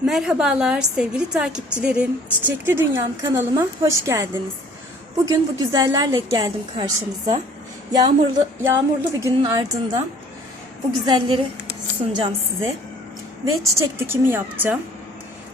Merhabalar sevgili takipçilerim. Çiçekli Dünyam kanalıma hoş geldiniz. Bugün bu güzellerle geldim karşınıza. Yağmurlu yağmurlu bir günün ardından bu güzelleri sunacağım size ve çiçek dikimi yapacağım.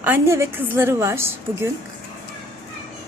Anne ve kızları var bugün.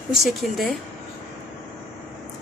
Bu şekilde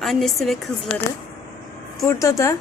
annesi ve kızları. Burada da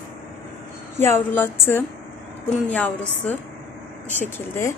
yavrulattığım bunun yavrusu bu şekilde.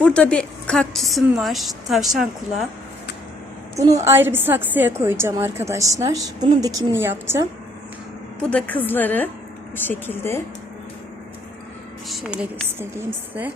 Burada bir kaktüsüm var. Tavşan kulağı. Bunu ayrı bir saksıya koyacağım arkadaşlar. Bunun dikimini yapacağım. Bu da kızları. Bu şekilde. Şöyle göstereyim size.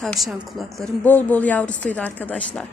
Tavşan kulaklarım. Bol bol yavrusuydu arkadaşlar.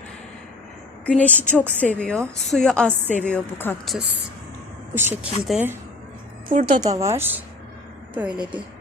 Güneşi çok seviyor. Suyu az seviyor bu kaktüs. Bu şekilde. Burada da var. Böyle bir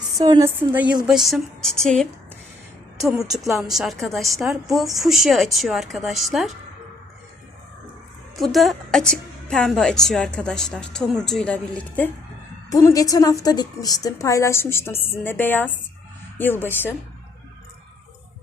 Sonrasında yılbaşım çiçeğim tomurcuklanmış arkadaşlar. Bu fuşya açıyor arkadaşlar. Bu da açık pembe açıyor arkadaşlar tomurcuğuyla birlikte. Bunu geçen hafta dikmiştim. Paylaşmıştım sizinle. Beyaz yılbaşım.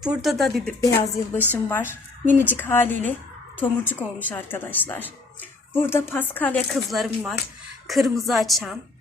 Burada da bir beyaz yılbaşım var. Minicik haliyle tomurcuk olmuş arkadaşlar. Burada paskalya kızlarım var. Kırmızı açan.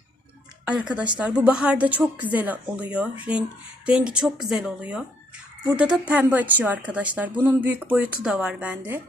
Arkadaşlar bu baharda çok güzel oluyor. Renk rengi çok güzel oluyor. Burada da pembe açıyor arkadaşlar. Bunun büyük boyutu da var bende.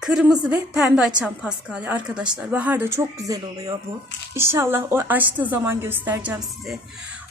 Kırmızı ve pembe açan paskalya arkadaşlar. Baharda çok güzel oluyor bu. İnşallah o açtığı zaman göstereceğim size.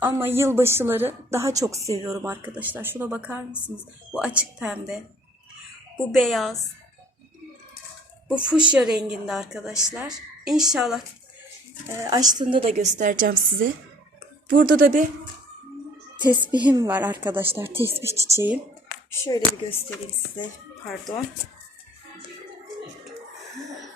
Ama yılbaşıları daha çok seviyorum arkadaşlar. Şuna bakar mısınız? Bu açık pembe. Bu beyaz. Bu fuşya renginde arkadaşlar. İnşallah açtığında da göstereceğim size. Burada da bir tesbihim var arkadaşlar. Tesbih çiçeğim. Şöyle bir göstereyim size. Pardon.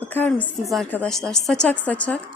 Bakar mısınız arkadaşlar? Saçak saçak.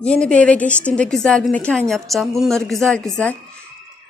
Yeni bir eve geçtiğimde güzel bir mekan yapacağım. Bunları güzel güzel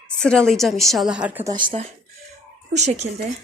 sıralayacağım inşallah arkadaşlar. Bu şekilde.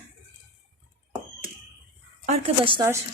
Arkadaşlar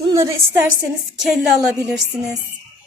bunları isterseniz kelle alabilirsiniz.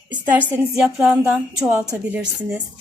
İsterseniz yaprağından çoğaltabilirsiniz.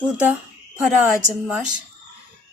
Burada para ağacım var.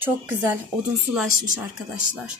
Çok güzel odunsulaşmış arkadaşlar.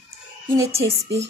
Yine tesbih,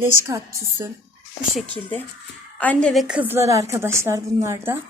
leş kaktüsüm bu şekilde. Anne ve kızları arkadaşlar bunlar da.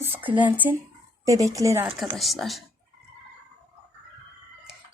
Bu sukulentin bebekleri arkadaşlar.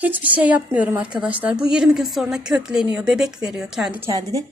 Hiçbir şey yapmıyorum arkadaşlar. Bu 20 gün sonra kökleniyor. Bebek veriyor kendi kendine.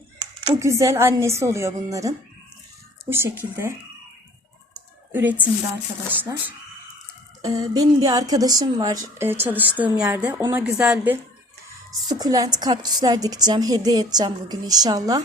Bu güzel annesi oluyor bunların. Bu şekilde üretimde arkadaşlar. Ee, benim bir arkadaşım var e, çalıştığım yerde. Ona güzel bir sukulent kaktüsler dikeceğim. Hediye edeceğim bugün inşallah.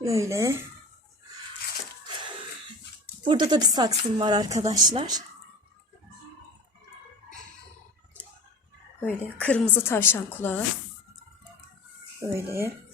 Böyle. Burada da bir saksım var arkadaşlar. Böyle kırmızı tavşan kulağı. Böyle.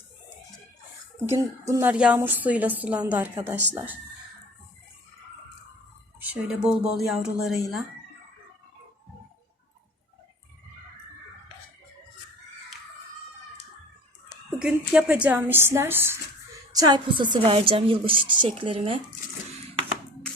Bugün bunlar yağmur suyuyla sulandı arkadaşlar. Şöyle bol bol yavrularıyla. Bugün yapacağım işler çay posası vereceğim yılbaşı çiçeklerime.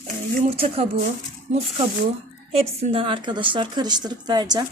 Ee, yumurta kabuğu, muz kabuğu hepsinden arkadaşlar karıştırıp vereceğim.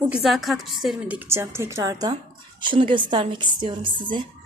Bu güzel kaktüslerimi dikeceğim tekrardan. Şunu göstermek istiyorum size.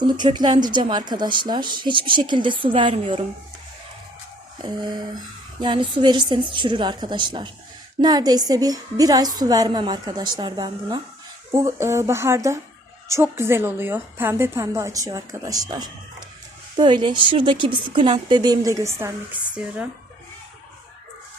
Bunu köklendireceğim arkadaşlar. Hiçbir şekilde su vermiyorum. Ee, yani su verirseniz çürür arkadaşlar. Neredeyse bir, bir ay su vermem arkadaşlar ben buna. Bu e, baharda çok güzel oluyor. Pembe pembe açıyor arkadaşlar. Böyle şuradaki bir sukulent bebeğimi de göstermek istiyorum.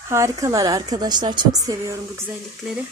Harikalar arkadaşlar. Çok seviyorum bu güzellikleri.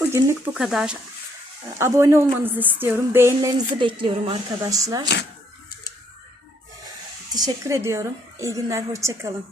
Bugünlük bu kadar. Abone olmanızı istiyorum. Beğenilerinizi bekliyorum arkadaşlar. Teşekkür ediyorum. İyi günler. Hoşçakalın.